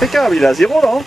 Impeccable, il est à zéro là. Hein.